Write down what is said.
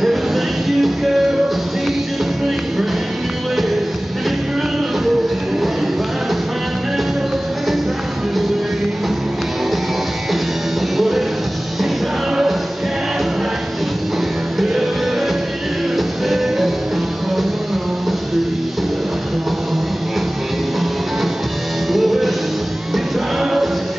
Thank you girl, teaching